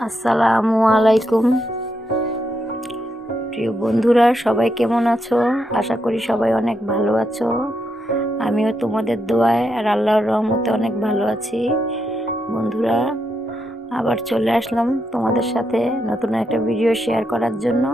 আসসালামু আলাইকুম। প্রিয় বন্ধুরা, সবাই কেমন আছো? আশা করি সবাই অনেক ভালো আছো। আমিও তোমাদের দোয়ায় আর আল্লাহর রহমতে অনেক ভালো আছি। বন্ধুরা, আবার চলে আসলাম তোমাদের সাথে নতুন একটা ভিডিও শেয়ার করার জন্য।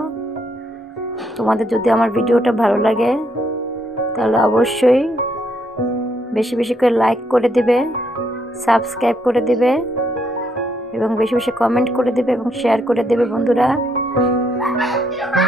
তোমাদের যদি আমার ভিডিওটা ভালো লাগে, তাহলে অবশ্যই বেশি বেশি করে লাইক করে দিবে সাবস্ক্রাইব করে দিবে। এবং বেশি বেশি কমেন্ট করে দেবে এবং শেয়ার করে দেবে বন্ধুরা।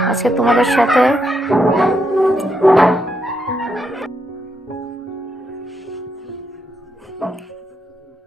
আজকে তোমাদের সাথে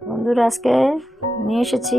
বন্ধুরা আজকে নিয়ে এসেছি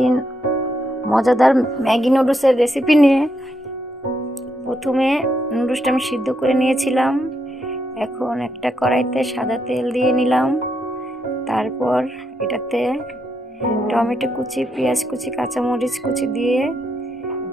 মজাদার ম্যাগি নুডলসের রেসিপি নিয়ে। প্রথমে নুডলসটা আমি সিদ্ধ করে নিয়েছিলাম। এখন একটা কড়াইতে সাদা তেল দিয়ে নিলাম। তারপর এটাতে টমেটো কুচি, পেঁয়াজ কুচি, কাঁচামরিচ কুচি দিয়ে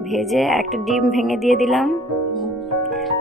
ভেজে একটা ডিম ভেঙে দিয়ে দিলাম।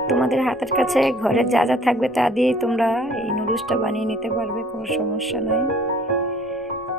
তোমাদের হাতের কাছে ঘরে যা যা থাকবে তা দিয়েই তোমরা এই নুডলসটা বানিয়ে নিতে পারবে, কোনো সমস্যা নয়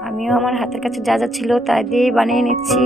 আমিও আমার হাতের কাছে যা যা ছিল তা দিয়েই বানিয়ে নিচ্ছি।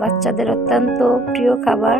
বাচ্চাদের অত্যন্ত প্রিয় খাবার,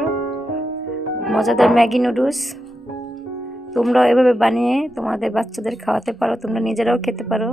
মজাদার ম্যাগি নুডলস। তোমরাও এভাবে বানিয়ে তোমাদের বাচ্চাদের খাওয়াতে পারো, তোমরা নিজেরাও খেতে পারো।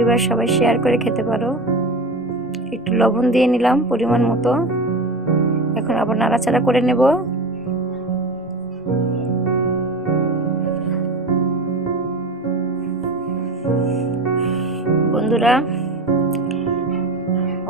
পরিবার সবাই শেয়ার করে খেতে পারো। একটু লবণ দিয়ে নিলাম পরিমাণ মতো। এখন আবার নাড়াচাড়া করে নেব। বন্ধুরা,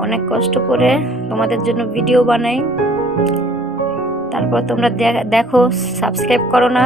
অনেক কষ্ট করে তোমাদের জন্য ভিডিও বানাই। তারপর তোমরা দেখো সাবস্ক্রাইব করো না।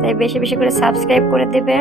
তাই বেশি বেশি করে সাবস্ক্রাইব করে দেবে।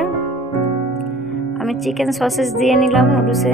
আমি চিকেন সসেস দিয়ে নিলাম নুডলসে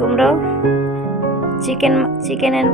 তোমরাও চিকেন চিকেনের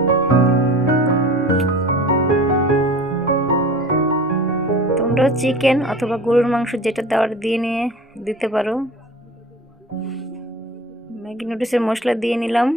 তোমরাও চিকেন অথবা গরুর মাংস যেটা দেওয়ার দিয়ে নিয়ে দিতে পারো। ম্যাগি নুডলসের মশলা দিয়ে নিলাম।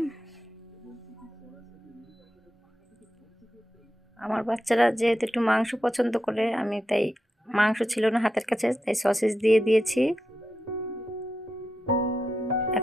আমার বাচ্চারা যেহেতু একটু মাংস পছন্দ করে, আমি তাই মাংস ছিল না হাতের কাছে, তাই সসেস দিয়ে দিয়েছি।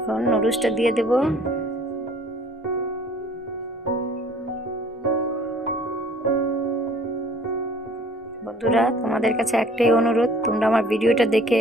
এখন নুডলসটা দিয়ে দেব। বন্ধুরা, তোমাদের কাছে একটাই অনুরোধ, তোমরা আমার ভিডিওটা দেখে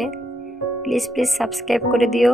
প্লিজ প্লিজ সাবস্ক্রাইব করে দিও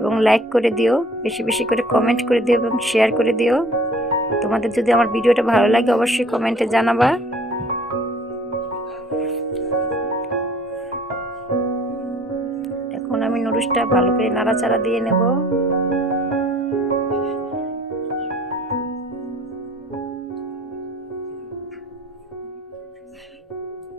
এবং লাইক করে দিও, বেশি বেশি করে কমেন্ট করে দিও এবং শেয়ার করে দিও। তোমাদের যদি আমার ভিডিওটা ভালো লাগে, অবশ্যই কমেন্টে জানাবা। আমি নুডলসটা ভালো করে নাড়াচাড়া দিয়ে নেব।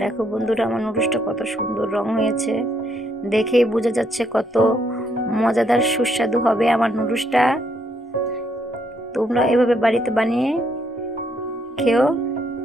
দেখো বন্ধুরা, আমার নুডলসটা কত সুন্দর রং হয়েছে। দেখেই বোঝা যাচ্ছে কত মজাদার সুস্বাদু হবে আমার নুডলসটা। তোমরা এভাবে বাড়িতে বানিয়ে খেও।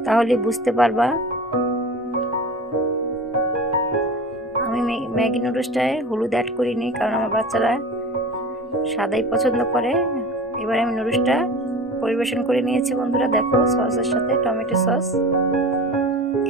তাহলে বুঝতে পারবা। আমি ম্যাগি নুডলসটায় হলুদ অ্যাড করিনি, কারণ আমার বাচ্চারা সাদাই পছন্দ করে। এবার আমি নুডলসটা পরিবেশন করে নিয়েছি বন্ধুরা। দেখো সসের সাথে টমেটো সস।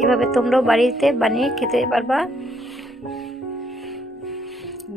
এভাবে তোমরাও বাড়িতে বানিয়ে খেতে পারবা।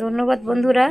ধন্যবাদ বন্ধুরা।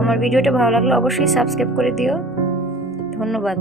আমার ভিডিওটা ভালো লাগলে অবশ্যই সাবস্ক্রাইব করে দিও। ধন্যবাদ।